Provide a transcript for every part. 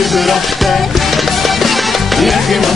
Biz bıraktık Yakın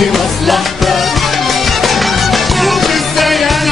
لمصلحتك وازاي أنا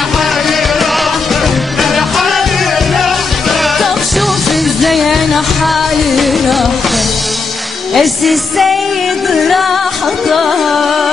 طب شوف إزاي أنا حالي راحتك قاس السيد راحتك